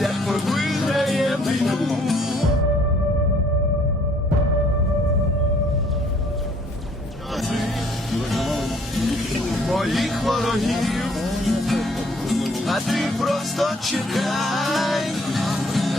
як ми виграємо війну. Моїх ворогів, а ти просто чекай,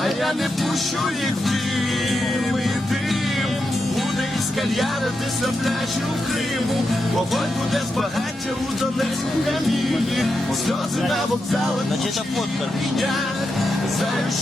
а я не пущу їх в дим і дим. Буде із кальяна ти пляжі у Криму, вогонь буде з багаття у Донецьку каміні, сльози на вокзалах,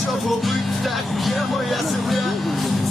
що болить, так є моя земля,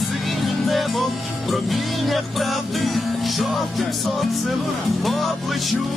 синім небом, в проміннях правди, жовтим сонцем по плечу,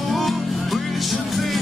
вишити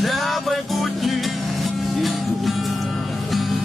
для майбутніх,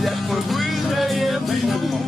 як ми виграємо.